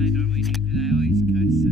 I normally do because I always cuss. So.